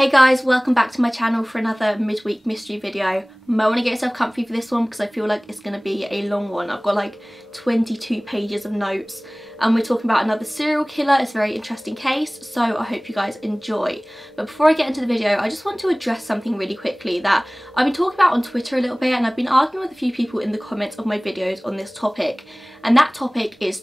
Hey guys, welcome back to my channel for another midweek mystery video. Might want to get yourself comfy for this one because I feel like it's going to be a long one. I've got like 22 pages of notes and we're talking about another serial killer. It's a very interesting case, so I hope you guys enjoy. But before I get into the video, I just want to address something really quickly that I've been talking about on Twitter a little bit and I've been arguing with a few people in the comments of my videos on this topic. And that topic is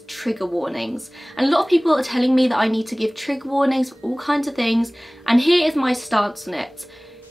trigger warnings. And a lot of people are telling me that I need to give trigger warnings for all kinds of things. And here is my stance on it.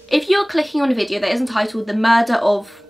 If you're clicking on a video that is entitled The Murder of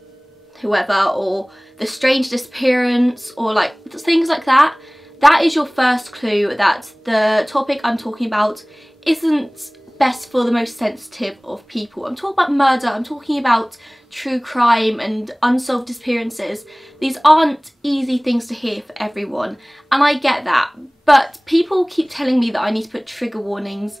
whoever or The Strange Disappearance or like things like that, that is your first clue that the topic I'm talking about isn't best for the most sensitive of people. I'm talking about murder, I'm talking about true crime and unsolved disappearances. These aren't easy things to hear for everyone and I get that but people keep telling me that I need to put trigger warnings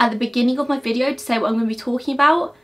at the beginning of my video to say what I'm going to be talking about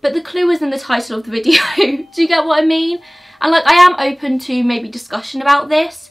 but the clue is in the title of the video. Do you get what I mean? And like I am open to maybe discussion about this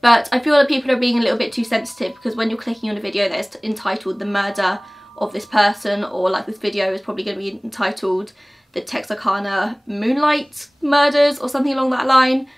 but I feel that people are being a little bit too sensitive because when you're clicking on a video that is entitled the murder of this person or like this video is probably going to be entitled the Texarkana Moonlight Murders or something along that line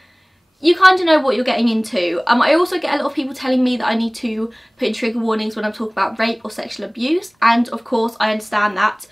you kind of know what you're getting into. Um, I also get a lot of people telling me that I need to put in trigger warnings when I'm talking about rape or sexual abuse and of course I understand that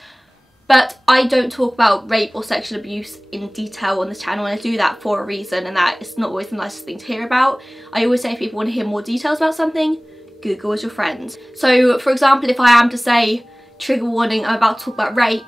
but I don't talk about rape or sexual abuse in detail on this channel and I do that for a reason and that it's not always the nicest thing to hear about. I always say if people want to hear more details about something, Google is your friend. So for example, if I am to say, trigger warning, I'm about to talk about rape,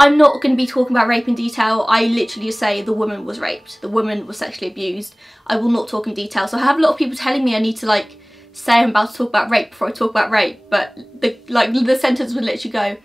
I'm not going to be talking about rape in detail. I literally just say the woman was raped, the woman was sexually abused. I will not talk in detail. So I have a lot of people telling me I need to like say I'm about to talk about rape before I talk about rape, but the like the sentence would literally go,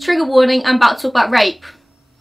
trigger warning, I'm about to talk about rape.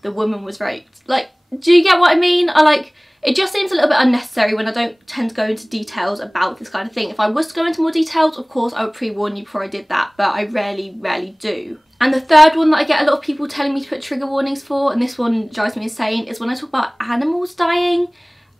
The woman was raped. Like, do you get what I mean? I like, it just seems a little bit unnecessary when I don't tend to go into details about this kind of thing. If I was to go into more details, of course, I would pre-warn you before I did that, but I rarely, rarely do. And the third one that I get a lot of people telling me to put trigger warnings for, and this one drives me insane, is when I talk about animals dying.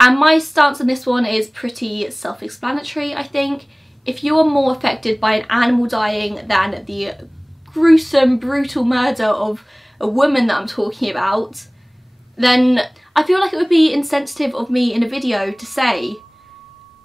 And my stance on this one is pretty self-explanatory, I think. If you are more affected by an animal dying than the gruesome, brutal murder of a woman that I'm talking about, then I feel like it would be insensitive of me in a video to say,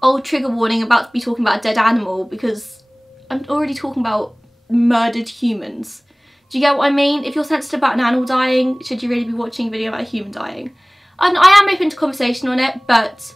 oh, trigger warning, about to be talking about a dead animal because I'm already talking about murdered humans. Do you get what I mean? If you're sensitive about an animal dying, should you really be watching a video about a human dying? And I am open to conversation on it, but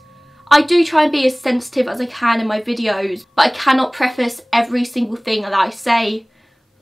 I do try and be as sensitive as I can in my videos, but I cannot preface every single thing that I say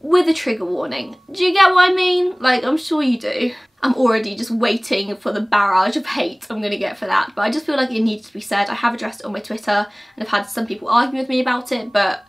with a trigger warning. Do you get what I mean? Like, I'm sure you do. I'm already just waiting for the barrage of hate I'm to get for that, but I just feel like it needs to be said. I have addressed it on my Twitter and I've had some people argue with me about it, but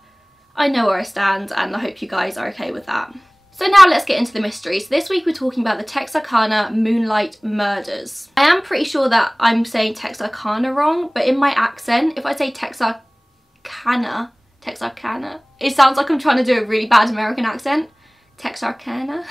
I know where I stand and I hope you guys are okay with that. So now let's get into the mystery. So this week we're talking about the Texarkana Moonlight Murders. I am pretty sure that I'm saying Texarkana wrong, but in my accent, if I say Texarkana, Texarkana. It sounds like I'm trying to do a really bad American accent. Texarkana.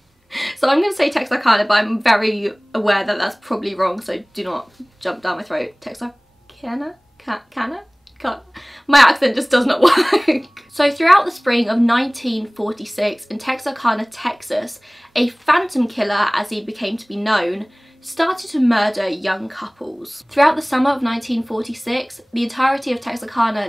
so I'm going to say Texarkana, but I'm very aware that that's probably wrong, so do not jump down my throat. Texarkana? Cana? Can't. My accent just does not work. so throughout the spring of 1946 in Texarkana, Texas, a phantom killer, as he became to be known, started to murder young couples. Throughout the summer of 1946, the entirety of Texarkana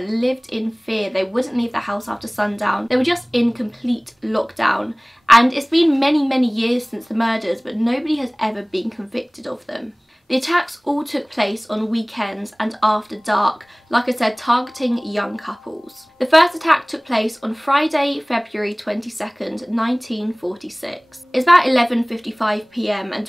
lived in fear. They wouldn't leave the house after sundown. They were just in complete lockdown. And it's been many, many years since the murders, but nobody has ever been convicted of them. The attacks all took place on weekends and after dark, like I said, targeting young couples. The first attack took place on Friday, February 22nd, 1946. It's about 11.55pm and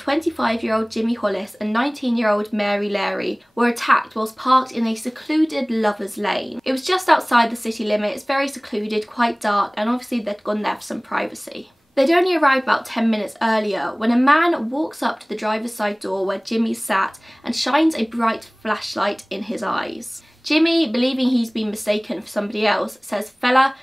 25-year-old Jimmy Hollis and 19-year-old Mary Larey were attacked whilst parked in a secluded lover's lane. It was just outside the city limits, very secluded, quite dark, and obviously they'd gone there for some privacy. They'd only arrived about 10 minutes earlier when a man walks up to the driver's side door where Jimmy sat and shines a bright flashlight in his eyes. Jimmy, believing he's been mistaken for somebody else, says, Fella,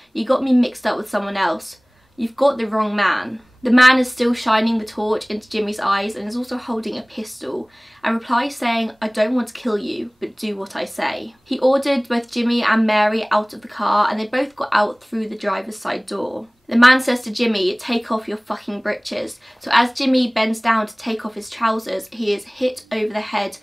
you got me mixed up with someone else. You've got the wrong man. The man is still shining the torch into Jimmy's eyes and is also holding a pistol and replies saying, I don't want to kill you, but do what I say. He ordered both Jimmy and Mary out of the car and they both got out through the driver's side door. The man says to Jimmy, take off your fucking breeches. So as Jimmy bends down to take off his trousers, he is hit over the head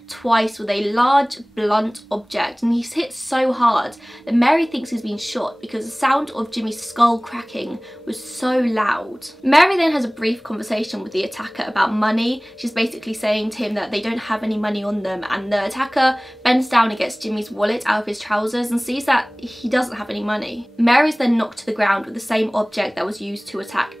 twice with a large blunt object and he's hit so hard that Mary thinks he's been shot because the sound of Jimmy's skull cracking was so loud. Mary then has a brief conversation with the attacker about money. She's basically saying to him that they don't have any money on them and the attacker bends down and gets Jimmy's wallet out of his trousers and sees that he doesn't have any money. Mary's then knocked to the ground with the same object that was used to attack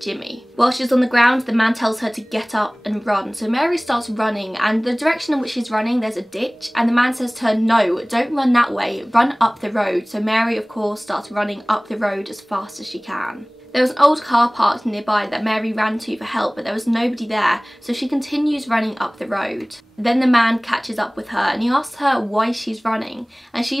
Jimmy. While she's on the ground, the man tells her to get up and run. So Mary starts running and the direction in which she's running there's a ditch and the man says to her, no, don't run that way, run up the road. So Mary, of course, starts running up the road as fast as she can. There was an old car parked nearby that Mary ran to for help but there was nobody there so she continues running up the road. Then the man catches up with her and he asks her why she's running and she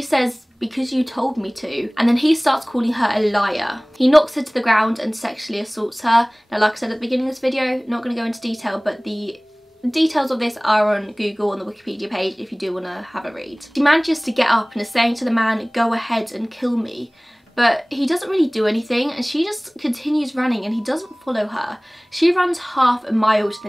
says because you told me to and then he starts calling her a liar. He knocks her to the ground and sexually assaults her. Now like I said at the beginning of this video, not going to go into detail but the details of this are on Google on the Wikipedia page if you do want to have a read. She manages to get up and is saying to the man, go ahead and kill me. But he doesn't really do anything and she just continues running and he doesn't follow her. She runs half a mile to the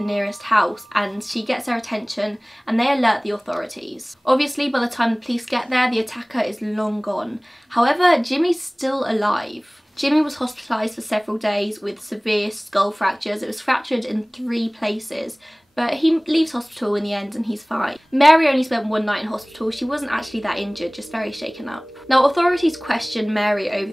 nearest house and she gets their attention and they alert the authorities. Obviously by the time the police get there the attacker is long gone. However Jimmy's still alive. Jimmy was hospitalised for several days with severe skull fractures. It was fractured in three places but he leaves hospital in the end and he's fine. Mary only spent one night in hospital. She wasn't actually that injured, just very shaken up. Now authorities question Mary over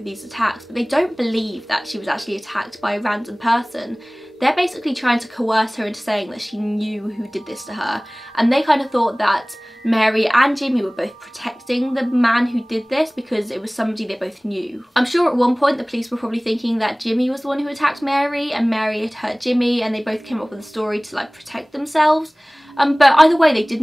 these attacks, but they don't believe that she was actually attacked by a random person. They're basically trying to coerce her into saying that she knew who did this to her. And they kind of thought that Mary and Jimmy were both protecting the man who did this because it was somebody they both knew. I'm sure at one point the police were probably thinking that Jimmy was the one who attacked Mary and Mary had hurt Jimmy and they both came up with a story to like protect themselves. Um, but either way, they did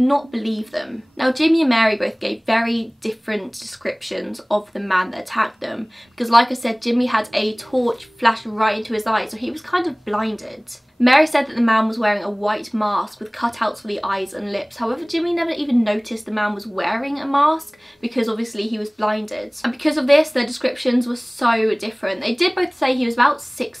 not believe them. Now, Jimmy and Mary both gave very different descriptions of the man that attacked them. Because like I said, Jimmy had a torch flashed right into his eye, so he was kind of blinded. Mary said that the man was wearing a white mask with cutouts for the eyes and lips. However, Jimmy never even noticed the man was wearing a mask because obviously he was blinded. And because of this, their descriptions were so different. They did both say he was about six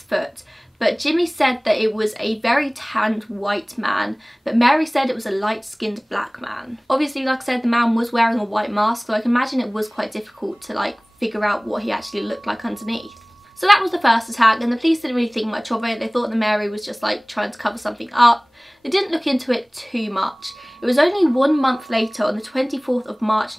foot, but Jimmy said that it was a very tanned white man, but Mary said it was a light-skinned black man. Obviously, like I said, the man was wearing a white mask, so I can imagine it was quite difficult to like figure out what he actually looked like underneath. So that was the first attack and the police didn't really think much of it. They thought that Mary was just like trying to cover something up. They didn't look into it too much. It was only one month later on the 24th of March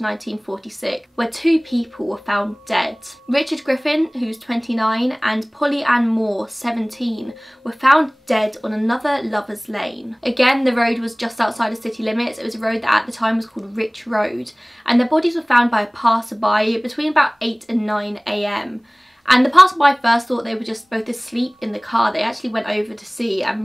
1946 where two people were found dead. Richard Griffin, who's 29, and Polly Ann Moore, 17, were found dead on another lover's lane. Again, the road was just outside of city limits. It was a road that at the time was called Rich Road and their bodies were found by a passerby between about 8 and 9 a.m. And the passerby first thought they were just both asleep in the car. They actually went over to see and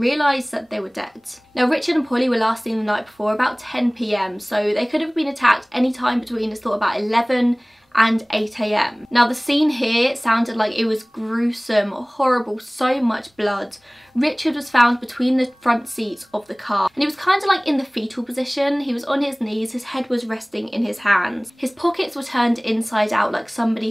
realised that they were dead. Now Richard and Polly were last seen the night before about 10pm so they could have been attacked any time between us thought about 11 and 8am. Now the scene here sounded like it was gruesome, horrible, so much blood. Richard was found between the front seats of the car and he was kind of like in the fetal position. He was on his knees, his head was resting in his hands. His pockets were turned inside out like somebody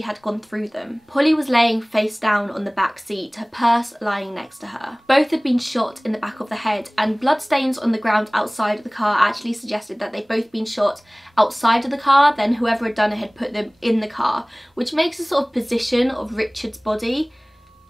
had gone through them. Polly was laying face down on the back seat, her purse lying next to her. Both had been shot in the back of the head and bloodstains on the ground outside of the car actually suggested that they'd both been shot outside of the car then whoever had done it had put them in the car which makes the sort of position of Richard's body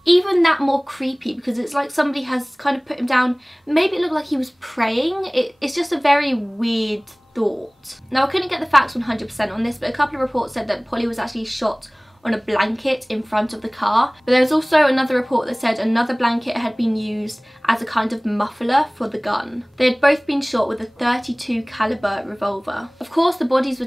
even that more creepy because it's like somebody has kind of put him down. Maybe it looked like he was praying. It, it's just a very weird thought. Now I couldn't get the facts 100% on this but a couple of reports said that Polly was actually shot on a blanket in front of the car. But there was also another report that said another blanket had been used as a kind of muffler for the gun. They had both been shot with a 32 caliber revolver. Of course the bodies were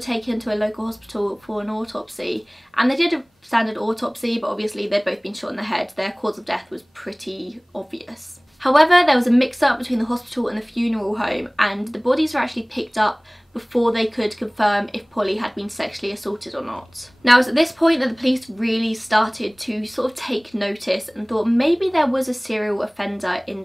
taken to a local hospital for an autopsy and they did a standard autopsy but obviously they'd both been shot in the head. Their cause of death was pretty obvious. However, there was a mix-up between the hospital and the funeral home and the bodies were actually picked up before they could confirm if Polly had been sexually assaulted or not. Now it was at this point that the police really started to sort of take notice and thought maybe there was a serial offender in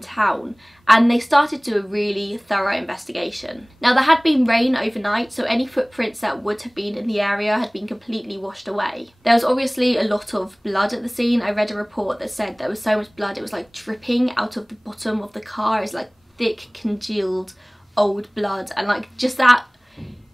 town and they started to do a really thorough investigation. Now there had been rain overnight so any footprints that would have been in the area had been completely washed away. There was obviously a lot of blood at the scene. I read a report that said there was so much blood it was like dripping out of the bottom of the car. It's like thick congealed old blood and like just that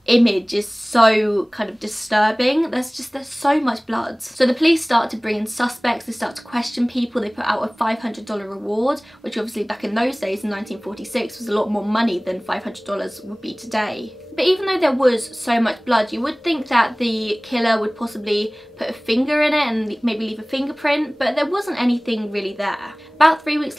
image is so kind of disturbing. There's just, there's so much blood. So the police start to bring in suspects, they start to question people, they put out a $500 reward, which obviously back in those days in 1946 was a lot more money than $500 would be today. But even though there was so much blood, you would think that the killer would possibly put a finger in it and maybe leave a fingerprint, but there wasn't anything really there. About three weeks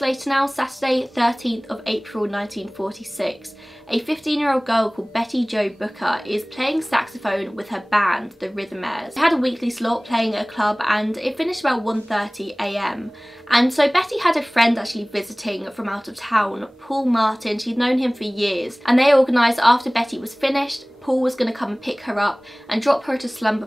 later now, Saturday 13th of April 1946, a 15 year old girl called Betty Jo Booker is playing saxophone with her band, the Rhythmaires. They had a weekly slot playing at a club and it finished about 1.30am. And so Betty had a friend actually visiting from out of town, Paul Martin. She'd known him for years and they organised after Betty was finished Paul was going to come and pick her up and drop her at a slumber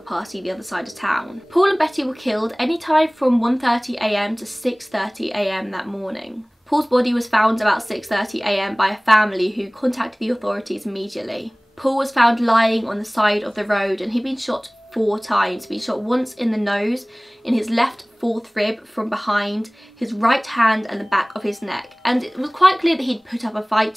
party the other side of town. Paul and Betty were killed anytime from 1.30am to 6.30am that morning. Paul's body was found about 6.30am by a family who contacted the authorities immediately. Paul was found lying on the side of the road and he'd been shot four times. He shot once in the nose, in his left fourth rib from behind, his right hand and the back of his neck. And it was quite clear that he'd put up a fight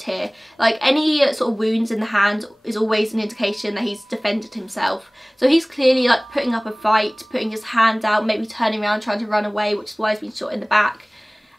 here. Like any sort of wounds in the hand is always an indication that he's defended himself. So he's clearly like putting up a fight, putting his hand out, maybe turning around trying to run away, which is why he's been shot in the back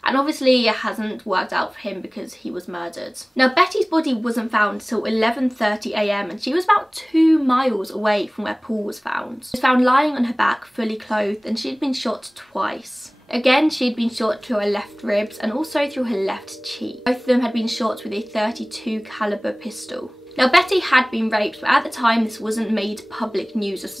and obviously it hasn't worked out for him because he was murdered. Now Betty's body wasn't found until 11.30am and she was about two miles away from where Paul was found. She was found lying on her back fully clothed and she'd been shot twice. Again, she'd been shot through her left ribs and also through her left cheek. Both of them had been shot with a 32 caliber pistol. Now Betty had been raped but at the time this wasn't made public news, this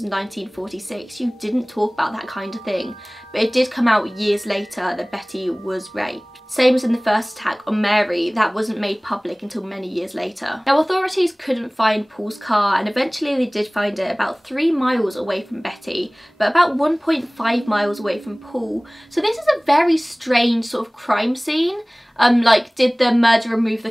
was 1946, you didn't talk about that kind of thing. But it did come out years later that Betty was raped. Same as in the first attack on Mary, that wasn't made public until many years later. Now authorities couldn't find Paul's car and eventually they did find it about 3 miles away from Betty but about 1.5 miles away from Paul. So this is a very strange sort of crime scene. Um, like did the murderer move the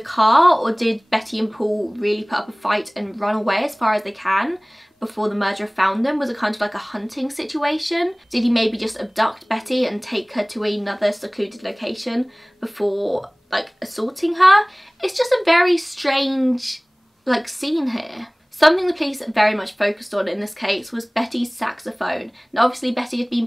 car or did Betty and Paul really put up a fight and run away as far as they can? Before the murderer found them? Was it kind of like a hunting situation? Did he maybe just abduct Betty and take her to another secluded location before like assaulting her? It's just a very strange like scene here. Something the police very much focused on in this case was Betty's saxophone. Now obviously Betty had been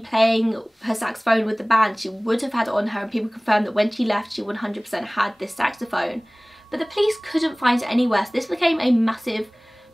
playing her saxophone with the band, she would have had it on her and people confirmed that when she left she 100% had this saxophone. But the police couldn't find it anywhere so this became a massive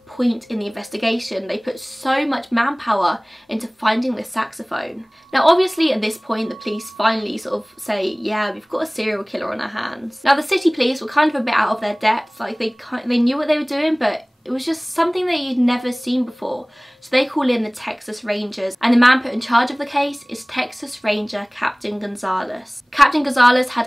point in the investigation. They put so much manpower into finding this saxophone. Now obviously at this point the police finally sort of say yeah we've got a serial killer on our hands. Now the city police were kind of a bit out of their depth like they they knew what they were doing but it was just something that you'd never seen before. So they call in the Texas Rangers and the man put in charge of the case is Texas Ranger Captain Gonzalez. Captain Gonzalez had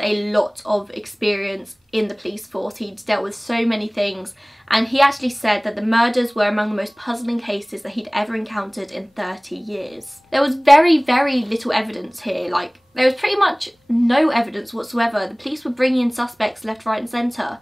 a lot of experience in the police force. He'd dealt with so many things and he actually said that the murders were among the most puzzling cases that he'd ever encountered in 30 years. There was very, very little evidence here. Like, there was pretty much no evidence whatsoever. The police were bringing in suspects left, right and centre,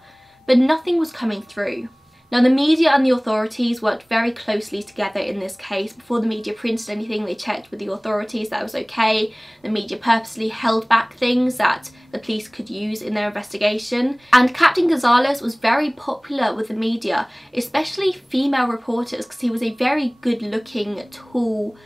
but nothing was coming through. Now the media and the authorities worked very closely together in this case. Before the media printed anything they checked with the authorities that was okay. The media purposely held back things that the police could use in their investigation. And Captain Gonzalez was very popular with the media, especially female reporters because he was a very good looking, tall,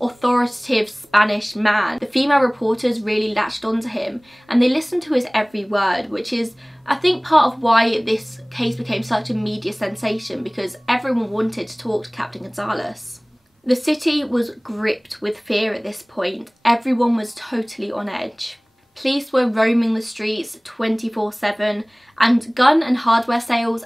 authoritative Spanish man. The female reporters really latched onto him and they listened to his every word which is I think part of why this case became such a media sensation because everyone wanted to talk to Captain Gonzalez. The city was gripped with fear at this point. Everyone was totally on edge. Police were roaming the streets 24-7 and gun and hardware sales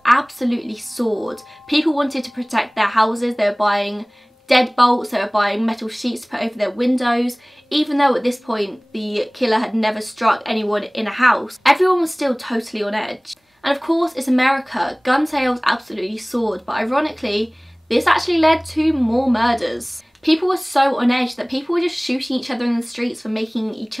absolutely soared. People wanted to protect their houses, they were buying deadbolts, they were buying metal sheets to put over their windows. Even though at this point the killer had never struck anyone in a house, everyone was still totally on edge. And of course, it's America. Gun sales absolutely soared, but ironically, this actually led to more murders. People were so on edge that people were just shooting each other in the streets for making each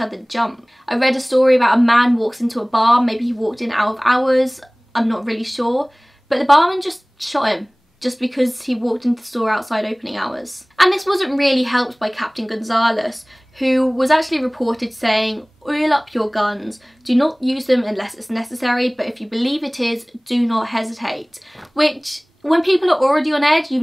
other jump. I read a story about a man walks into a bar, maybe he walked in out of hours, I'm not really sure, but the barman just shot him just because he walked into the store outside opening hours. And this wasn't really helped by Captain Gonzalez, who was actually reported saying, oil up your guns, do not use them unless it's necessary, but if you believe it is, do not hesitate. Which, when people are already on edge, you've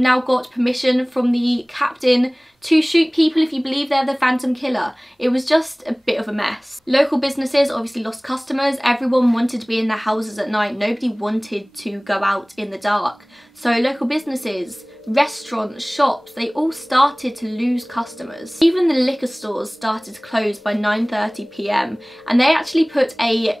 now got permission from the captain to shoot people if you believe they're the phantom killer. It was just a bit of a mess. Local businesses obviously lost customers, everyone wanted to be in their houses at night, nobody wanted to go out in the dark. So local businesses, restaurants, shops, they all started to lose customers. Even the liquor stores started to close by 9.30pm and they actually put a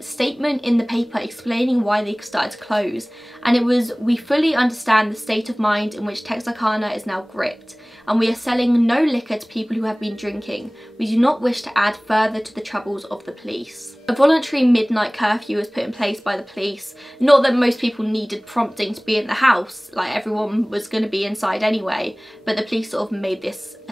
statement in the paper explaining why they started to close and it was, we fully understand the state of mind in which Texarkana is now gripped and we are selling no liquor to people who have been drinking. We do not wish to add further to the troubles of the police. A voluntary midnight curfew was put in place by the police. Not that most people needed prompting to be in the house, like everyone was going to be inside anyway, but the police sort of made this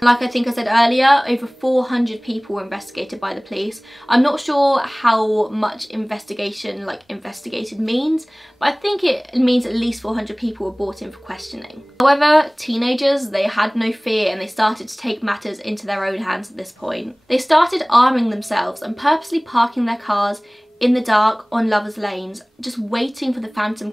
Like I think I said earlier, over 400 people were investigated by the police. I'm not sure how much investigation like investigated means, but I think it means at least 400 people were brought in for questioning. However, teenagers, they had no fear and they started to take matters into their own hands at this point. They started arming themselves and purposely parking their cars in the dark on lovers lanes just waiting for the phantom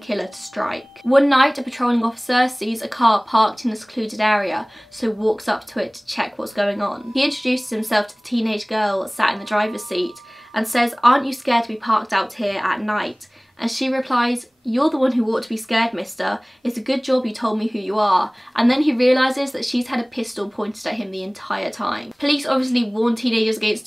killer to strike. One night a patrolling officer sees a car parked in a secluded area so walks up to it to check what's going on. He introduces himself to the teenage girl sat in the driver's seat and says aren't you scared to be parked out here at night and she replies, you're the one who ought to be scared, mister. It's a good job you told me who you are. And then he realises that she's had a pistol pointed at him the entire time. Police obviously warned teenagers against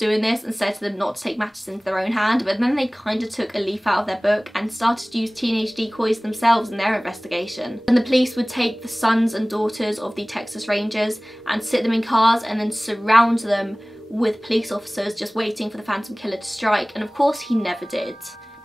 doing this and said to them not to take matters into their own hand, but then they kind of took a leaf out of their book and started to use teenage decoys themselves in their investigation. And the police would take the sons and daughters of the Texas Rangers and sit them in cars and then surround them with police officers just waiting for the Phantom Killer to strike and of course he never did.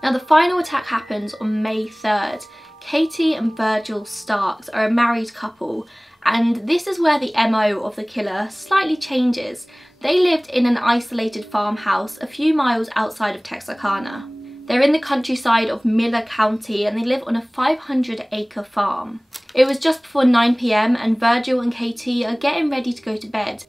Now the final attack happens on May 3rd. Katie and Virgil Starks are a married couple and this is where the MO of the killer slightly changes. They lived in an isolated farmhouse a few miles outside of Texarkana. They're in the countryside of Miller County and they live on a 500 acre farm. It was just before 9pm and Virgil and Katie are getting ready to go to bed.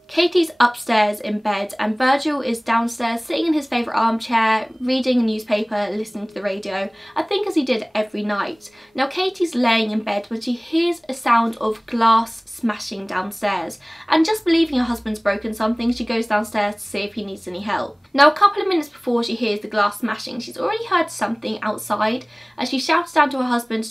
Katie's upstairs in bed and Virgil is downstairs sitting in his favourite armchair, reading a newspaper, listening to the radio, I think as he did every night. Now Katie's laying in bed when she hears a sound of glass smashing downstairs and just believing her husband's broken something she goes downstairs to see if he needs any help. Now a couple of minutes before she hears the glass smashing she's already heard something outside as she shouts down to her husband to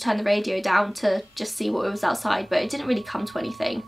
turn the radio down to just see what was outside but it didn't really come to anything.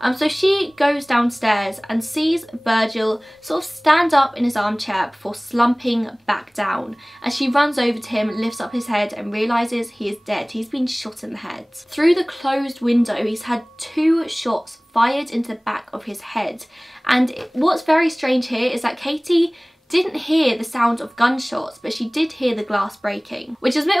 Um, so she goes downstairs and sees Virgil sort of stand up in his armchair before slumping back down. As she runs over to him, lifts up his head and realises he is dead. He's been shot in the head. Through the closed window, he's had two shots fired into the back of his head. And what's very strange here is that Katie didn't hear the sound of gunshots but she did hear the glass breaking which is a bit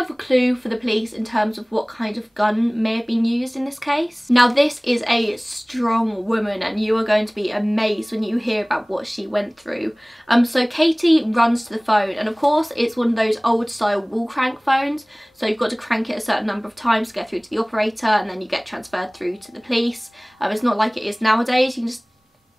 of a clue for the police in terms of what kind of gun may have been used in this case. Now this is a strong woman and you are going to be amazed when you hear about what she went through. Um, so Katie runs to the phone and of course it's one of those old style wall crank phones so you've got to crank it a certain number of times to get through to the operator and then you get transferred through to the police. Um, it's not like it is nowadays, you can just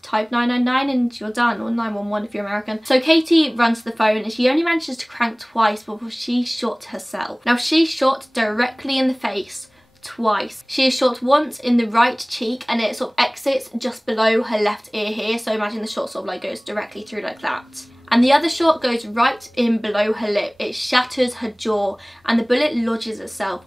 type 999 and you're done or 911 if you're American. So Katie runs to the phone and she only manages to crank twice before she shot herself. Now she shot directly in the face twice. She is shot once in the right cheek and it sort of exits just below her left ear here so imagine the shot sort of like goes directly through like that and the other shot goes right in below her lip. It shatters her jaw and the bullet lodges itself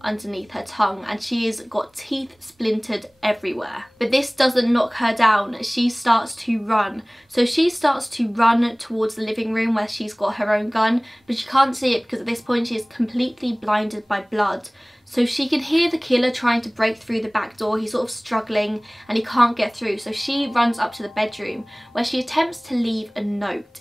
underneath her tongue and she has got teeth splintered everywhere. But this doesn't knock her down. She starts to run. So she starts to run towards the living room where she's got her own gun but she can't see it because at this point she is completely blinded by blood. So she can hear the killer trying to break through the back door. He's sort of struggling and he can't get through. So she runs up to the bedroom where she attempts to leave a note.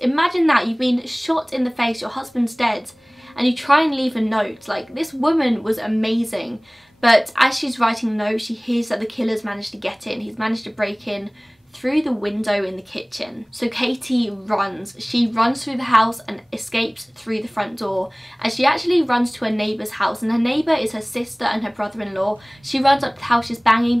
Imagine that, you've been shot in the face, your husband's dead, and you try and leave a note. Like this woman was amazing. But as she's writing the note, she hears that the killer's managed to get in. He's managed to break in through the window in the kitchen. So Katie runs. She runs through the house and escapes through the front door. And she actually runs to her neighbour's house. And her neighbour is her sister and her brother-in-law. She runs up to the house, she's banging,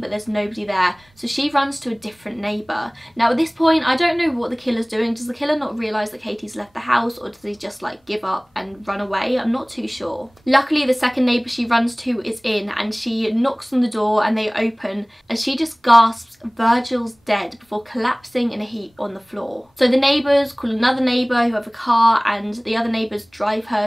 but there's nobody there. So she runs to a different neighbour. Now at this point, I don't know what the killer's doing. Does the killer not realise that Katie's left the house or does he just like give up and run away? I'm not too sure. Luckily, the second neighbour she runs to is in and she knocks on the door and they open and she just gasps, Virgil's dead before collapsing in a heap on the floor. So the neighbours call another neighbour who have a car and the other neighbours drive her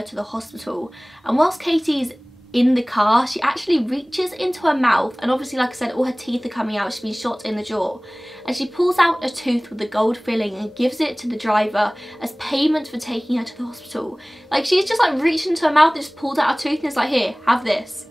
to the hospital. And whilst Katie's in the car, she actually reaches into her mouth and obviously like I said all her teeth are coming out, she's been shot in the jaw and she pulls out a tooth with a gold filling and gives it to the driver as payment for taking her to the hospital. Like she's just like reached into her mouth and just pulled out a tooth and is like here have this.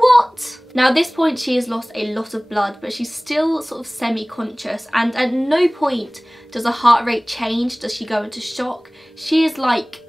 What? Now at this point she has lost a lot of blood but she's still sort of semi-conscious and at no point does her heart rate change, does she go into shock. She is like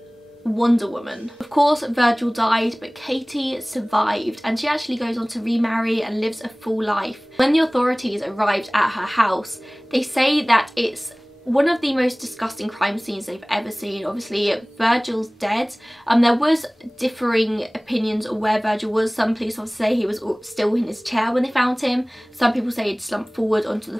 Wonder Woman. Of course Virgil died but Katie survived and she actually goes on to remarry and lives a full life. When the authorities arrived at her house they say that it's one of the most disgusting crime scenes they've ever seen. Obviously, Virgil's dead. Um, there was differing opinions of where Virgil was. Some police officers say he was still in his chair when they found him. Some people say he'd slumped forward onto the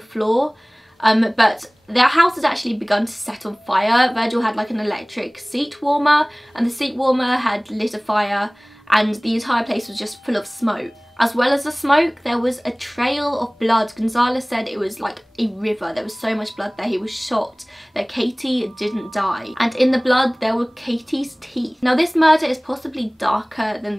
floor. Um, but their house had actually begun to set on fire. Virgil had like an electric seat warmer and the seat warmer had lit a fire and the entire place was just full of smoke. As well as the smoke, there was a trail of blood. Gonzalez said it was like a river. There was so much blood there. He was shocked that Katie didn't die. And in the blood, there were Katie's teeth. Now, this murder is possibly darker than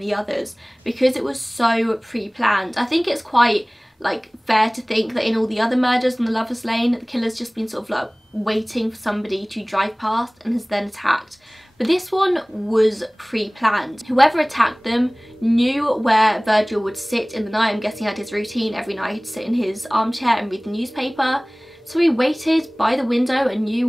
the others because it was so pre-planned. I think it's quite like fair to think that in all the other murders in the Lover's Lane, the killer's just been sort of like waiting for somebody to drive past and has then attacked. But this one was pre-planned. Whoever attacked them knew where Virgil would sit in the night. I'm guessing had his routine every night. Sit in his armchair and read the newspaper. So he waited by the window and knew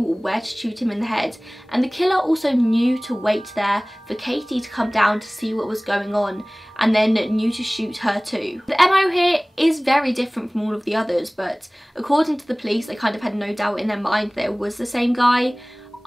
where to shoot him in the head. And the killer also knew to wait there for Katie to come down to see what was going on and then knew to shoot her too. The MO here is very different from all of the others but according to the police they kind of had no doubt in their mind that it was the same guy.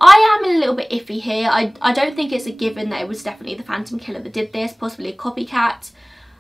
I am a little bit iffy here. I, I don't think it's a given that it was definitely the Phantom Killer that did this, possibly a copycat.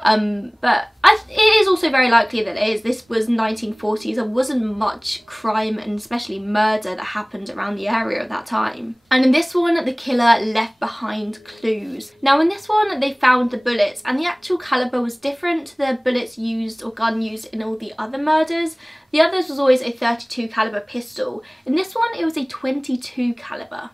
Um, but I, it is also very likely that it is. This was 1940s. There wasn't much crime and especially murder that happened around the area at that time. And in this one, the killer left behind clues. Now in this one, they found the bullets and the actual caliber was different to the bullets used or gun used in all the other murders. The others was always a 32 caliber pistol. In this one, it was a 22 caliber.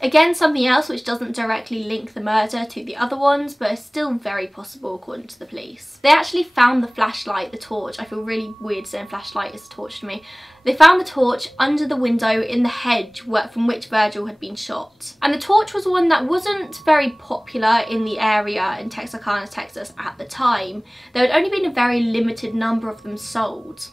Again, something else which doesn't directly link the murder to the other ones, but is still very possible according to the police. They actually found the flashlight, the torch. I feel really weird saying flashlight is a torch to me. They found the torch under the window in the hedge from which Virgil had been shot. And the torch was one that wasn't very popular in the area in Texarkana, Texas at the time. There had only been a very limited number of them sold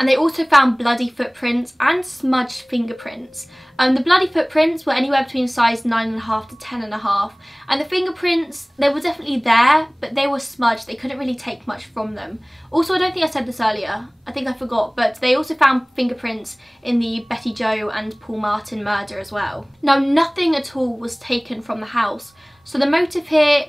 and they also found bloody footprints and smudged fingerprints. Um, the bloody footprints were anywhere between size 9.5 to 10.5 and the fingerprints, they were definitely there but they were smudged, they couldn't really take much from them. Also I don't think I said this earlier, I think I forgot, but they also found fingerprints in the Betty Jo and Paul Martin murder as well. Now nothing at all was taken from the house so the motive here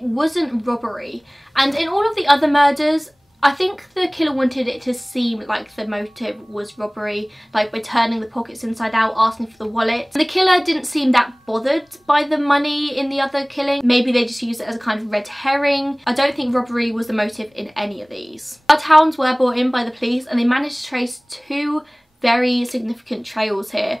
wasn't robbery and in all of the other murders I think the killer wanted it to seem like the motive was robbery, like by turning the pockets inside out, asking for the wallet. The killer didn't seem that bothered by the money in the other killing. Maybe they just used it as a kind of red herring. I don't think robbery was the motive in any of these. Bloodhounds were brought in by the police and they managed to trace two very significant trails here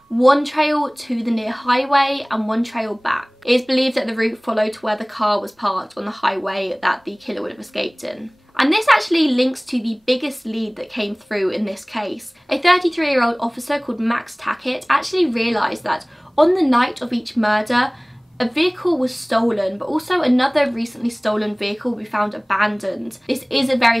one trail to the near highway and one trail back. It is believed that the route followed to where the car was parked on the highway that the killer would have escaped in. And this actually links to the biggest lead that came through in this case. A 33 year old officer called Max Tackett actually realised that on the night of each murder, a vehicle was stolen, but also another recently stolen vehicle we found abandoned. This is a very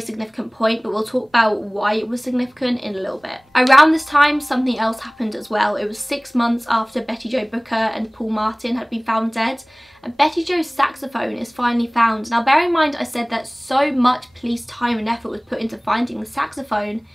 significant point, but we'll talk about why it was significant in a little bit. Around this time, something else happened as well. It was six months after Betty Jo Booker and Paul Martin had been found dead, and Betty Jo's saxophone is finally found. Now, bear in mind, I said that so much police time and effort was put into finding the saxophone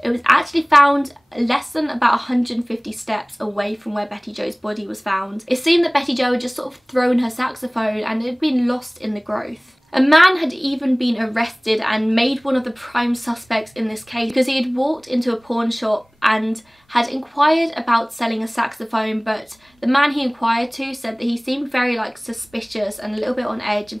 it was actually found less than about 150 steps away from where Betty Jo's body was found. It seemed that Betty Jo had just sort of thrown her saxophone and it had been lost in the growth. A man had even been arrested and made one of the prime suspects in this case because he had walked into a pawn shop and had inquired about selling a saxophone but the man he inquired to said that he seemed very like suspicious and a little bit on edge and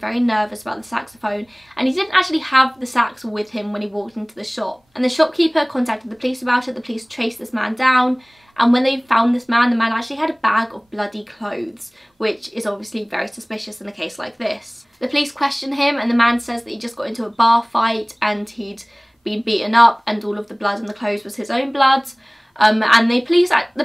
very nervous about the saxophone and he didn't actually have the sax with him when he walked into the shop. And the shopkeeper contacted the police about it. The police traced this man down and when they found this man the man actually had a bag of bloody clothes which is obviously very suspicious in a case like this the police question him and the man says that he just got into a bar fight and he'd been beaten up and all of the blood on the clothes was his own blood. Um, and the police, the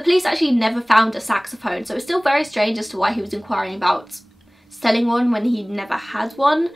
police actually never found a saxophone so it's still very strange as to why he was inquiring about selling one when he never had one.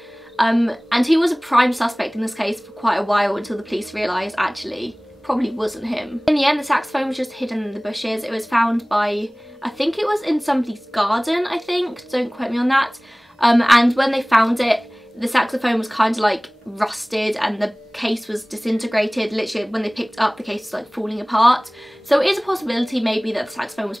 Um, and he was a prime suspect in this case for quite a while until the police realised actually probably wasn't him. In the end the saxophone was just hidden in the bushes. It was found by, I think it was in somebody's garden I think, don't quote me on that. Um, and when they found it, the saxophone was kind of like rusted and the case was disintegrated. Literally, when they picked up, the case was like falling apart. So it is a possibility maybe that the saxophone was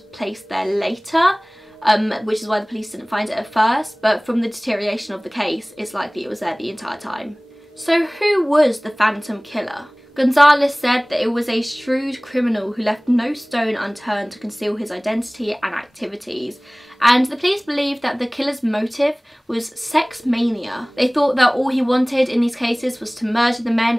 placed there later, um, which is why the police didn't find it at first. But from the deterioration of the case, it's likely it was there the entire time. So who was the Phantom Killer? Gonzalez said that it was a shrewd criminal who left no stone unturned to conceal his identity and activities and the police believed that the killer's motive was sex mania. They thought that all he wanted in these cases was to murder the men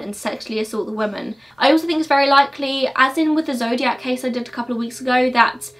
and sexually assault the women. I also think it's very likely, as in with the Zodiac case I did a couple of weeks ago, that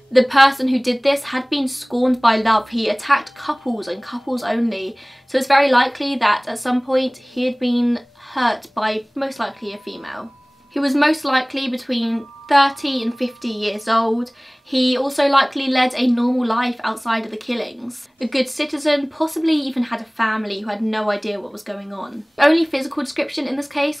the person who did this had been scorned by love. He attacked couples and couples only. So it's very likely that at some point he had been hurt by most likely a female. He was most likely between 30 and 50 years old. He also likely led a normal life outside of the killings. A good citizen, possibly even had a family who had no idea what was going on. The only physical description in this case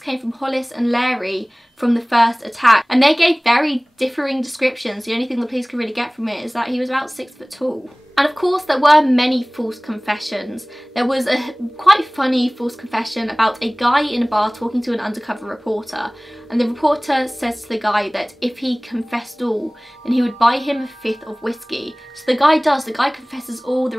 came from Hollis and Larey from the first attack and they gave very differing descriptions. The only thing the police could really get from it is that he was about six foot tall. And of course there were many false confessions. There was a quite funny false confession about a guy in a bar talking to an undercover reporter and the reporter says to the guy that if he confessed all then he would buy him a fifth of whiskey. So the guy does, the guy confesses all, the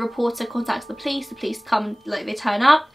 reporter contacts the police, the police come, like they turn up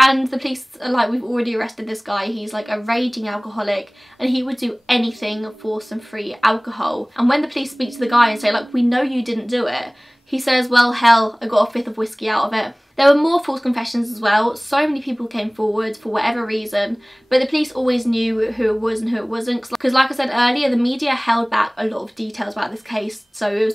and the police are like, we've already arrested this guy. He's like a raging alcoholic and he would do anything for some free alcohol. And when the police speak to the guy and say like, we know you didn't do it, he says, well, hell, I got a fifth of whiskey out of it. There were more false confessions as well. So many people came forward for whatever reason, but the police always knew who it was and who it wasn't. Because like I said earlier, the media held back a lot of details about this case, so it was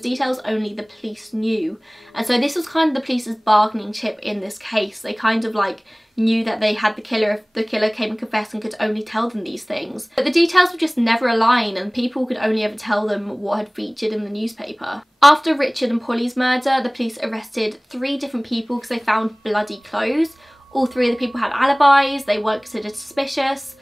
details only the police knew. And so this was kind of the police's bargaining chip in this case. They kind of like knew that they had the killer if the killer came and confessed and could only tell them these things. But the details would just never align and people could only ever tell them what had featured in the newspaper. After Richard and Polly's murder, the police arrested three different people because they found bloody clothes. All three of the people had alibis, they weren't considered suspicious.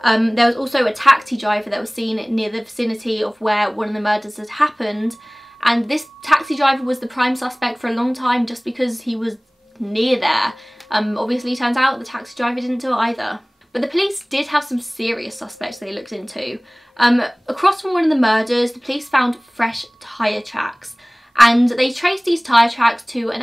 Um, there was also a taxi driver that was seen near the vicinity of where one of the murders had happened and this taxi driver was the prime suspect for a long time just because he was near there um, obviously turns out the taxi driver didn't do it either. But the police did have some serious suspects they looked into. Um, across from one of the murders, the police found fresh tyre tracks. And they traced these tyre tracks to an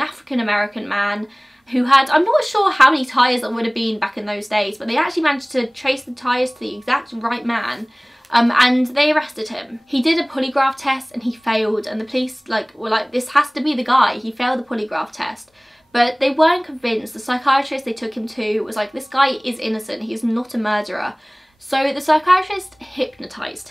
African-American man who had, I'm not sure how many tyres that would have been back in those days, but they actually managed to trace the tyres to the exact right man. Um, and they arrested him. He did a polygraph test and he failed and the police like were like, this has to be the guy. He failed the polygraph test. But they weren't convinced. The psychiatrist they took him to was like, this guy is innocent. He's not a murderer. So the psychiatrist hypnotised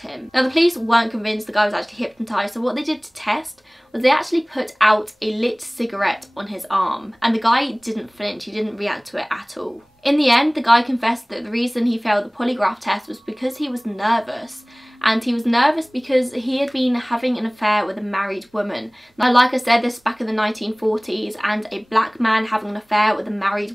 him. Now the police weren't convinced the guy was actually hypnotised so what they did to test was they actually put out a lit cigarette on his arm and the guy didn't flinch, he didn't react to it at all. In the end the guy confessed that the reason he failed the polygraph test was because he was nervous and he was nervous because he had been having an affair with a married woman. Now like I said this is back in the 1940s and a black man having an affair with a married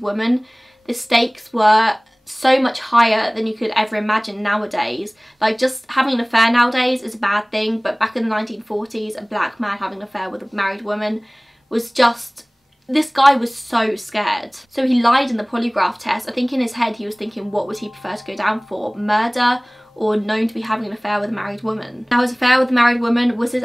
woman the stakes were so much higher than you could ever imagine nowadays. Like just having an affair nowadays is a bad thing but back in the 1940s a black man having an affair with a married woman was just this guy was so scared. So he lied in the polygraph test. I think in his head he was thinking what would he prefer to go down for? Murder or known to be having an affair with a married woman. Now his affair with a married woman was his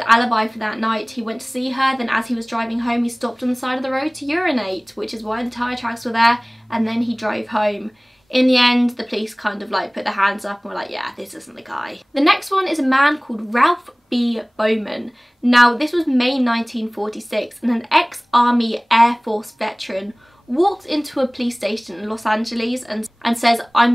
alibi for that night. He went to see her, then as he was driving home he stopped on the side of the road to urinate, which is why the tyre tracks were there, and then he drove home. In the end, the police kind of like put their hands up and were like, yeah, this isn't the guy. The next one is a man called Ralph B. Bowman. Now, this was May 1946 and an ex-Army Air Force veteran walks into a police station in Los Angeles and, and says, I'm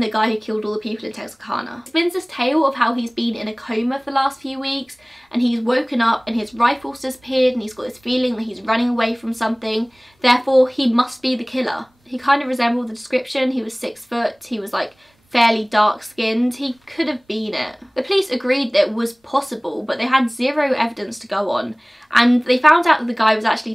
the guy who killed all the people in Texarkana. Spins this tale of how he's been in a coma for the last few weeks and he's woken up and his rifle's disappeared and he's got this feeling that he's running away from something. Therefore, he must be the killer. He kind of resembled the description. He was six foot. He was like fairly dark skinned, he could have been it. The police agreed that it was possible but they had zero evidence to go on and they found out that the guy was actually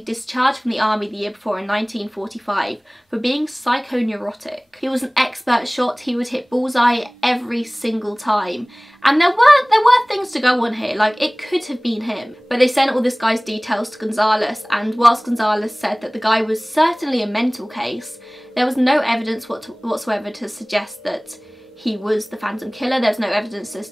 discharged from the army the year before in 1945 for being psychoneurotic. He was an expert shot, he would hit bullseye every single time and there were there were things to go on here, like it could have been him. But they sent all this guy's details to Gonzaullas and whilst Gonzaullas said that the guy was certainly a mental case, there was no evidence whatsoever to suggest that he was the Phantom Killer. There's no evidence to,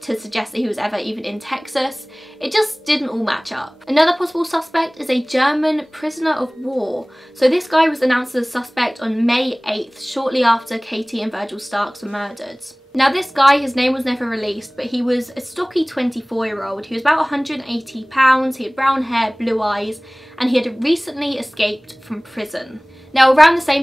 to, suggest that he was ever even in Texas. It just didn't all match up. Another possible suspect is a German prisoner of war. So this guy was announced as a suspect on May 8th, shortly after Katie and Virgil Starks were murdered. Now this guy, his name was never released, but he was a stocky 24 year old. He was about 180 pounds, he had brown hair, blue eyes, and he had recently escaped from prison. Now around the same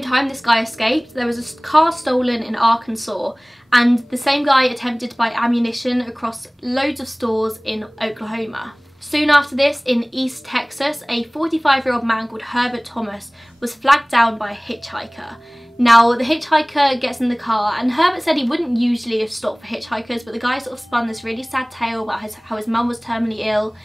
time this guy escaped, there was a car stolen in Arkansas and the same guy attempted to buy ammunition across loads of stores in Oklahoma. Soon after this, in East Texas, a 45 year old man called Herbert Thomas was flagged down by a hitchhiker. Now, the hitchhiker gets in the car and Herbert said he wouldn't usually have stopped for hitchhikers, but the guy sort of spun this really sad tale about his, how his mum was terminally ill.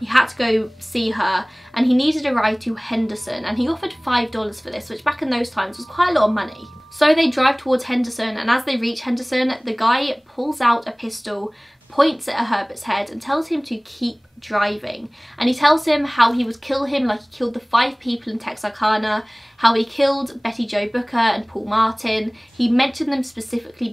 He had to go see her and he needed a ride to Henderson and he offered $5 for this, which back in those times was quite a lot of money. So they drive towards Henderson and as they reach Henderson, the guy pulls out a pistol points at Herbert's head and tells him to keep driving. And he tells him how he would kill him like he killed the five people in Texarkana, how he killed Betty Jo Booker and Paul Martin. He mentioned them specifically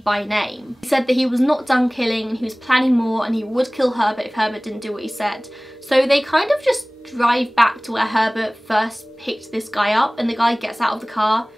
by name. He said that he was not done killing and he was planning more and he would kill Herbert if Herbert didn't do what he said. So they kind of just drive back to where Herbert first picked this guy up and the guy gets out of the car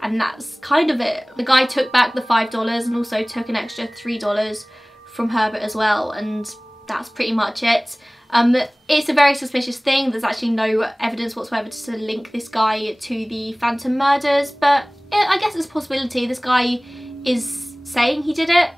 and that's kind of it. The guy took back the $5 and also took an extra $3 from Herbert as well and that's pretty much it. Um, it's a very suspicious thing. There's actually no evidence whatsoever to link this guy to the Phantom murders, but it, I guess it's a possibility. This guy is saying he did it.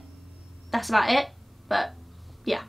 That's about it, but yeah.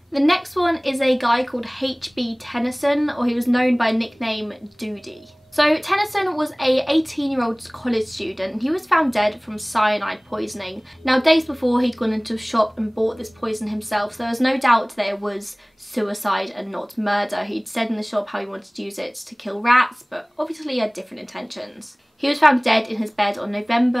The next one is a guy called H.B. Tennison, or he was known by nickname Doody. So Tennison was a 18 year old college student he was found dead from cyanide poisoning. Now days before he'd gone into a shop and bought this poison himself so there was no doubt it was suicide and not murder. He'd said in the shop how he wanted to use it to kill rats but obviously he had different intentions. He was found dead in his bed on November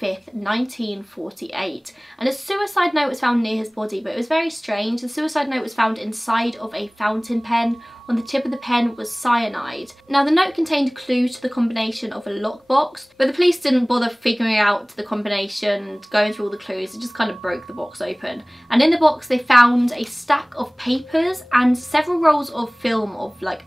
5th, 1948. And a suicide note was found near his body, but it was very strange. The suicide note was found inside of a fountain pen. On the tip of the pen was cyanide. Now the note contained clues to the combination of a lockbox, but the police didn't bother figuring out the combination, going through all the clues, it just kind of broke the box open. And in the box they found a stack of papers and several rolls of film of like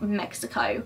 Mexico.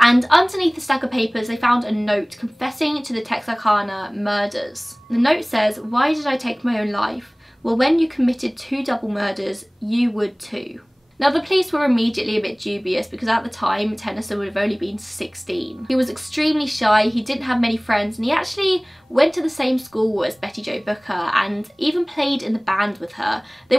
And underneath the stack of papers, they found a note confessing to the Texarkana murders. The note says, why did I take my own life? Well, when you committed two double murders, you would too. Now the police were immediately a bit dubious because at the time Tennison would have only been 16. He was extremely shy, he didn't have many friends and he actually went to the same school as Betty Jo Booker and even played in the band with her. They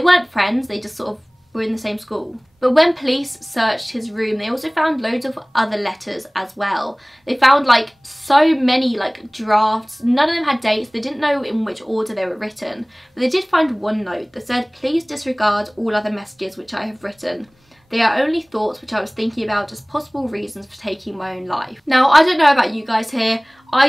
weren't friends, they just sort of were in the same school. But when police searched his room, they also found loads of other letters as well. They found like so many like drafts. None of them had dates. They didn't know in which order they were written. But they did find one note that said, please disregard all other messages which I have written. They are only thoughts which I was thinking about as possible reasons for taking my own life. Now, I don't know about you guys here. I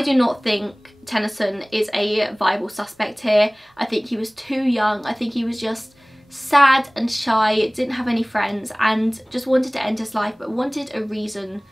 do not think Tennison is a viable suspect here. I think he was too young. I think he was just sad and shy, didn't have any friends and just wanted to end his life but wanted a reason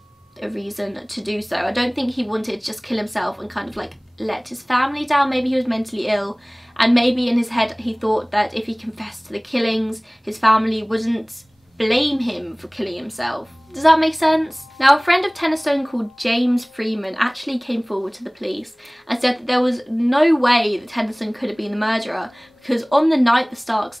a reason to do so. I don't think he wanted to just kill himself and kind of like let his family down. Maybe he was mentally ill and maybe in his head he thought that if he confessed to the killings his family wouldn't blame him for killing himself. Does that make sense? Now a friend of Tennison called James Freeman actually came forward to the police and said that there was no way that Tennison could have been the murderer because on the night the Starks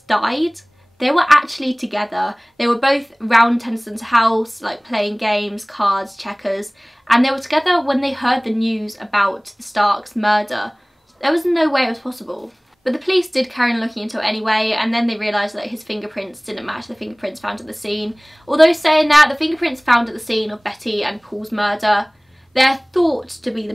died they were actually together. They were both round Tennison's house, like playing games, cards, checkers, and they were together when they heard the news about the Starks' murder. There was no way it was possible. But the police did carry on looking into it anyway and then they realised that his fingerprints didn't match the fingerprints found at the scene. Although saying that, the fingerprints found at the scene of Betty and Paul's murder they're thought to be the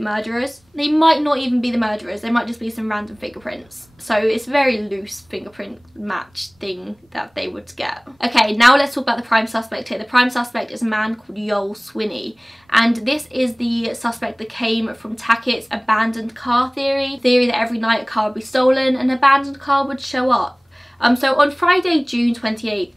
murderers. They might not even be the murderers, they might just be some random fingerprints. So it's a very loose fingerprint match thing that they would get. Okay, now let's talk about the prime suspect here. The prime suspect is a man called Youell Swinney. And this is the suspect that came from Tackett's abandoned car theory. Theory that every night a car would be stolen, an abandoned car would show up. Um, so on Friday, June 28,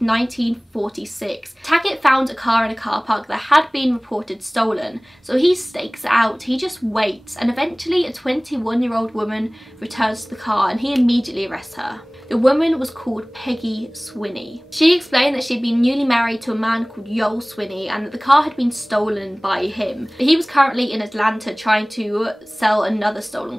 1946, Tackett found a car in a car park that had been reported stolen. So he stakes out, he just waits, and eventually a 21 year old woman returns to the car and he immediately arrests her. The woman was called Peggy Swinney. She explained that she'd been newly married to a man called Youell Swinney and that the car had been stolen by him. He was currently in Atlanta trying to sell another stolen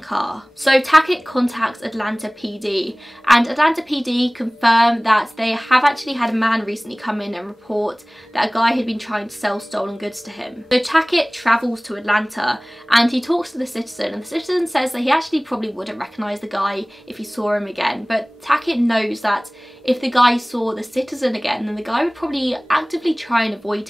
car. So Tackett contacts Atlanta PD and Atlanta PD confirm that they have actually had a man recently come in and report that a guy had been trying to sell stolen goods to him. So Tackett travels to Atlanta and he talks to the citizen and the citizen says that he actually probably wouldn't recognise the guy if he saw him again but Tackett Tackett knows that if the guy saw the citizen again, then the guy would probably actively try and avoid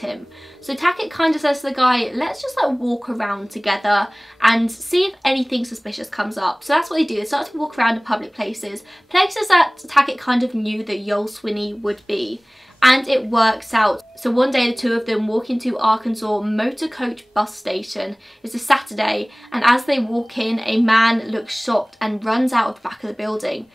him. So Tackett kind of says to the guy, let's just like walk around together and see if anything suspicious comes up. So that's what they do. They start to walk around to public places, places that Tackett kind of knew that Youell Swinney would be and it works out. So one day the two of them walk into Arkansas Motor Coach bus station. It's a Saturday and as they walk in a man looks shocked and runs out of the back of the building.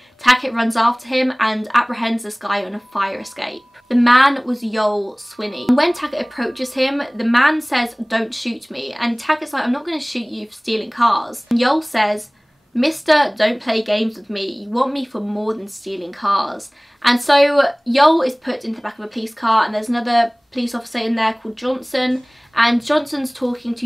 Tackett runs after him and apprehends this guy on a fire escape. The man was Youell Swinney. When Tackett approaches him, the man says, don't shoot me. And Tackett's like, I'm not going to shoot you for stealing cars. And Youell says, Mister, don't play games with me. You want me for more than stealing cars. And so Youell is put into the back of a police car and there's another police officer in there called Johnson and Johnson's talking to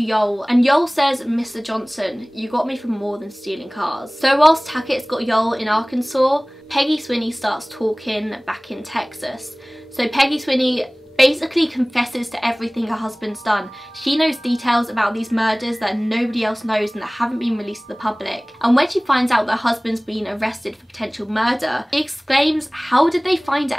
Youell and Youell says, Mr. Johnson, you got me for more than stealing cars. So whilst Tackett's got Youell in Arkansas, Peggy Swinney starts talking back in Texas. So Peggy Swinney basically confesses to everything her husband's done. She knows details about these murders that nobody else knows and that haven't been released to the public. And when she finds out that her husband's been arrested for potential murder, she exclaims, how did they find it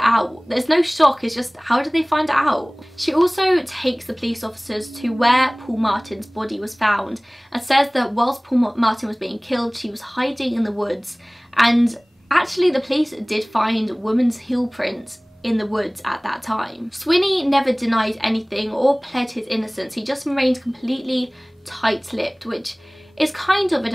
out? There's no shock, it's just, how did they find it out? She also takes the police officers to where Paul Martin's body was found and says that whilst Paul Martin was being killed, she was hiding in the woods and Actually, the police did find woman's heel prints in the woods at that time. Swinney never denied anything or pled his innocence. He just remained completely tight-lipped, which is kind of an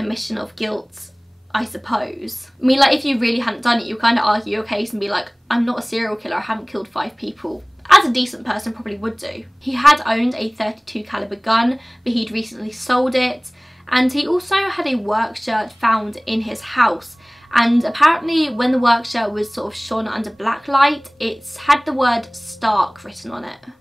admission of guilt I suppose. I mean, like, if you really hadn't done it, you kind of argue your case and be like, I'm not a serial killer, I haven't killed five people. As a decent person probably would do. He had owned a 32 caliber gun, but he'd recently sold it. And he also had a work shirt found in his house and apparently when the work shirt was sort of shone under black light it's had the word Stark written on it.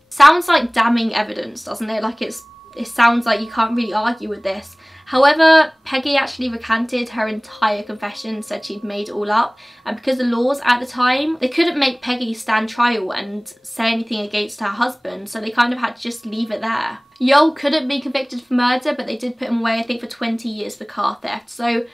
Sounds like damning evidence doesn't it? Like it's it sounds like you can't really argue with this. However, Peggy actually recanted her entire confession, said she'd made it all up, and because the laws at the time, they couldn't make Peggy stand trial and say anything against her husband, so they kind of had to just leave it there. Youell couldn't be convicted for murder, but they did put him away, I think, for 20 years for car theft, so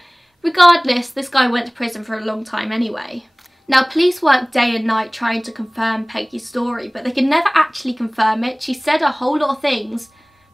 Regardless, this guy went to prison for a long time anyway. Now police worked day and night trying to confirm Peggy's story but they could never actually confirm it. She said a whole lot of things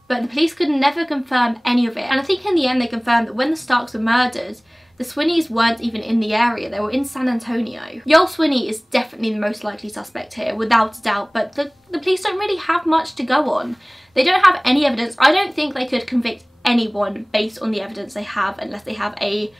but the police could never confirm any of it and I think in the end they confirmed that when the Starks were murdered the Swinneys weren't even in the area, they were in San Antonio. Youell Swinney is definitely the most likely suspect here, without a doubt, but the, the police don't really have much to go on. They don't have any evidence. I don't think they could convict anyone based on the evidence they have unless they have a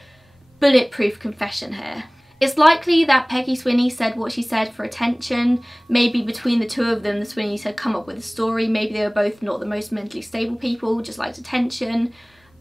bulletproof confession here. It's likely that Peggy Swinney said what she said for attention. Maybe between the two of them, the Swinneys had come up with a story. Maybe they were both not the most mentally stable people, just liked attention.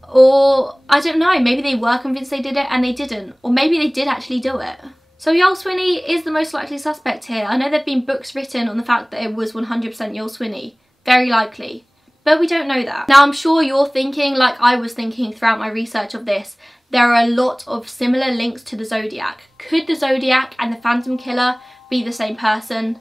Or, I don't know, maybe they were convinced they did it and they didn't. Or maybe they did actually do it. So Youell Swinney is the most likely suspect here. I know there have been books written on the fact that it was 100% Youell Swinney. Very likely. But we don't know that. Now I'm sure you're thinking, like I was thinking throughout my research of this, there are a lot of similar links to the Zodiac. Could the Zodiac and the Phantom Killer be the same person?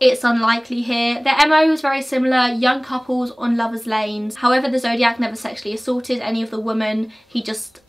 It's unlikely here. Their MO was very similar, young couples on lovers lanes. However, the Zodiac never sexually assaulted any of the women. He just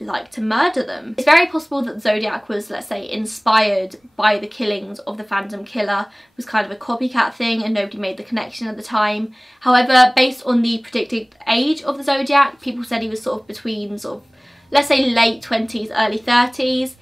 like to murder them. It's very possible that Zodiac was, let's say, inspired by the killings of the Phantom Killer, it was kind of a copycat thing and nobody made the connection at the time. However, based on the predicted age of the Zodiac, people said he was sort of between sort of, let's say late 20s, early 30s.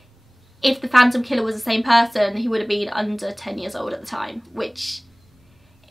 If the Phantom Killer was the same person, he would have been under 10 years old at the time, which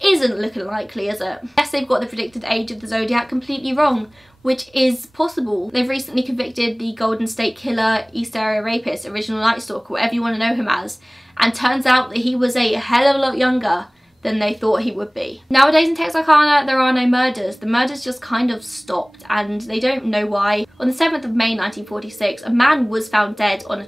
isn't looking likely, is it? Yes, they've got the predicted age of the Zodiac completely wrong, which is possible. They've recently convicted the Golden State Killer, East Area Rapist, Original Night Stalker, whatever you want to know him as, and turns out that he was a hell of a lot younger than they thought he would be. Nowadays in Texarkana, there are no murders. The murders just kind of stopped and they don't know why. On the 7th of May 1946, a man was found dead on a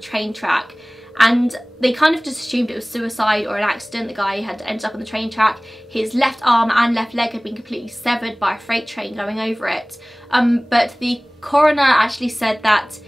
train track and they kind of just assumed it was suicide or an accident. The guy had ended up on the train track. His left arm and left leg had been completely severed by a freight train going over it. Um, but the coroner actually said that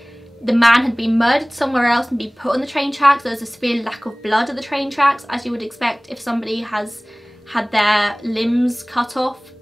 the man had been murdered somewhere else and been put on the train tracks. There was a severe lack of blood at the train tracks, as you would expect if somebody has had their limbs cut off.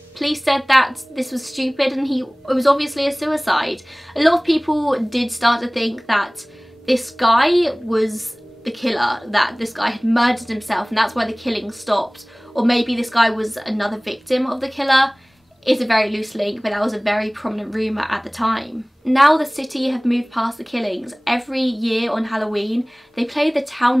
Police said that this was stupid and he it was obviously a suicide. A lot of people did start to think that this guy was the killer, that this guy had murdered himself and that's why the killing stopped. Or maybe this guy was another victim of the killer. It's a very loose link, but that was a very prominent rumour at the time. Now the city have moved past the killings. Every year on Halloween, they play The Town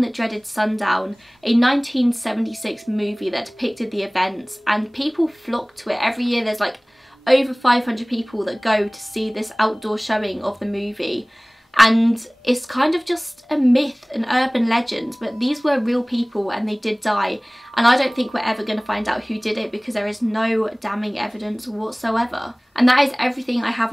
That Dreaded Sundown, a 1976 movie that depicted the events, and people flock to it. Every year there's like over 500 people that go to see this outdoor showing of the movie and it's kind of just a myth, an urban legend, but these were real people and they did die and I don't think we're ever going to find out who did it because there is no damning evidence whatsoever. And that is everything I have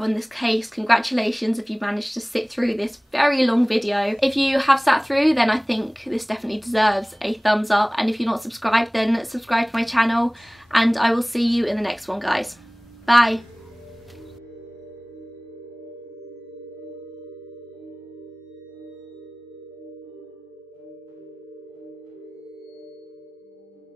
on this case. Congratulations if you managed to sit through this very long video. If you have sat through then I think this definitely deserves a thumbs up and if you're not subscribed then subscribe to my channel and I will see you in the next one guys. Bye!